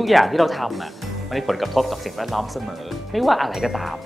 ทุกๆอย่างที่เราทำอะมันมีผลกระทบกับสิ่งแวดล้อมเสมอ ไม่ว่าอะไรก็ตาม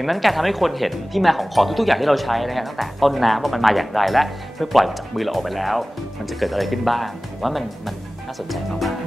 ดังนั้นการทำให้คนเห็นที่มาของของทุกๆอย่างที่เราใช้นะฮะตั้งแต่ต้นน้ำว่ามันมาอย่างไรและเมื่อปล่อยจากมือเราออกไปแล้ว มันจะเกิดอะไรขึ้นบ้างผมว่ามันมันน่าสนใจมากๆ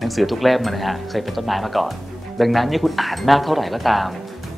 หนังสือทุกเล่มมันนะฮะเคยเป็นต้นไม้มาก่อน ดังนั้นยิ่งคุณอ่านมากเท่าไหร่ก็ตาม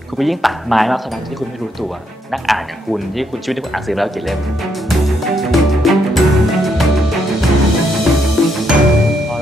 คุณก็ยิ่งตัดไม้มากเท่านั้นที่คุณไม่รู้ตัว นักอ่านอย่างคุณที่คุณชีวิตที่คุณอ่านซื้อมาแล้วกี่เล่ม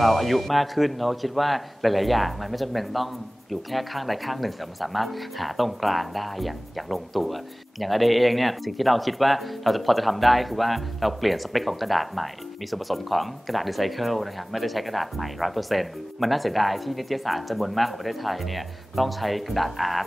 เราอายุมากขึ้นเราก็คิดว่าหลาย ๆ อย่างมันไม่จำเป็นต้องอยู่แค่ข้างใดข้างหนึ่งแต่มันสามารถหาตรงกลางได้อย่างอย่างลงตัว อย่างอเดเองเนี่ยสิ่งที่เราคิดว่าเราจะพอจะทำได้คือว่าเราเปลี่ยนสเปคของกระดาษใหม่ มีส่วนผสมของกระดาษรีไซเคิลนะครับไม่ได้ใช้กระดาษใหม่ร้อยเปอร์เซ็นต์มันน่าเสียดายที่นิตยสารจำนวนมากของประเทศไทยเนี่ยต้องใช้กระดาษอาร์ต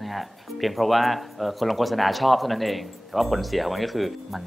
นะฮะเพียงเพราะว่าคนลงโฆษณาชอบเท่านั้นเอง แต่ว่าผลเสียของมันก็คือมัน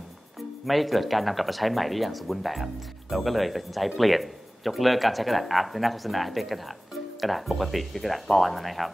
ไม่เกิดการนำกลับมาใช้ใหม่ได้อย่างสมบูรณ์แบบ เราก็เลยตัดสินใจเปลี่ยน ยกเลิกการใช้กระดาษอาร์ตในหน้าโฆษณาให้เป็นกระดาษกระดาษปกติคือกระดาษปอนนะครับ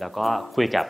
แล้วก็คุยกับ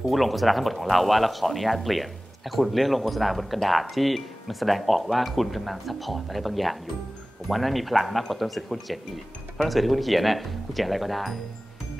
ผู้ลงโฆษณาทั้งหมดของเราว่าเราขออนุญาตเปลี่ยนให้คุณเลือกลงโฆษณาบนกระดาษที่มันแสดงออกว่าคุณกำลังซัพพอร์ตอะไรบางอย่างอยู่ ผมว่านั่นมีพลังมากกว่าตัวหนังสือที่คุณเขียนอีก เพราะหนังสือที่คุณเขียนน่ะคุณเขียนอะไรก็ได้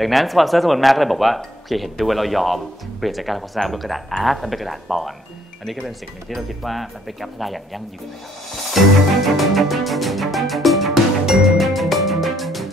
ดังนั้นสปอนเซอร์จำนวนมากก็เลยบอกว่าโอเคเห็นด้วยเรายอมเปลี่ยนจากการโฆษณาบนกระดาษอาร์ตเป็นกระดาษปอน อันนี้ก็เป็นสิ่งหนึ่งที่เราคิดว่ามันเป็นการพัฒนาอย่างยั่งยืนนะครับ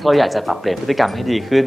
เราอยากจะปรับเปลี่ยนพฤติกรรมให้ดีขึ้น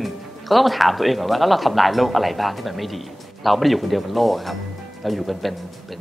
ก็ต้องมาถามตัวเองก่อนว่าแล้วเราทำลายโลกอะไรบ้างที่มันไม่ดี เราไม่ได้อยู่คนเดียวบนโลกครับ เราอยู่กันเป็นเป็น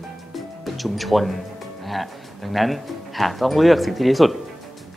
เป็นชุมชนนะฮะดังนั้นหากต้องเลือกสิ่งที่ดีที่สุด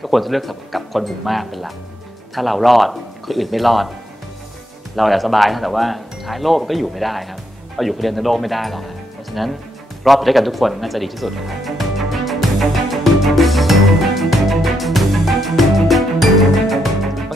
ก็ควรจะเลือกกับคนหมู่มากเป็นหลักถ้าเรารอดคนอื่นไม่รอด เราอยากสบายนะแต่ว่าท้ายโลกมันก็อยู่ไม่ได้ครับเราอยู่คนเดียวในโลกไม่ได้หรอกเพราะฉะนั้นรอดไปด้วยกันทุกคนน่าจะดีที่สุดนะครับ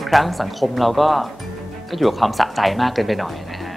ครั้งสังคมเราก็ก็อยู่กับความสะใจมากเกินไปหน่อยนะฮะ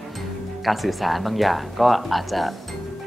การสื่อสารบางอย่างก็อาจจะ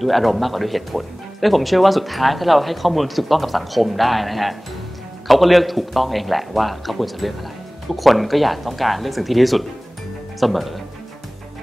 ด้วยอารมณ์มากกว่าด้วยเหตุผลและผมเชื่อว่าสุดท้ายถ้าเราให้ข้อมูลที่ถูกต้องกับสังคมได้นะฮะเขาก็เลือกถูกต้องเองแหละว่าเขาควรจะเลือกอะไร ทุกคนก็อยากต้องการเลือกสิ่งที่ดีที่สุดเสมอ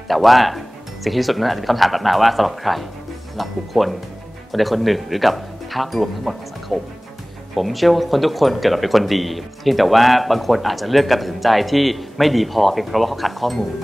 แต่ว่าสิ่งที่ดีที่สุดนั้นอาจจะมีคำถามตัดมาว่าสำหรับใครสำหรับบุคคลคนใดคนหนึ่ง หรือกับภาพรวมทั้งหมดของสังคม ผมเชื่อว่าคนทุกคนเกิดมาเป็นคนดี เพียงแต่ว่าบางคนอาจจะเลือกการตัดสินใจที่ไม่ดีพอเพียงเพราะว่าเขาขาดข้อมูล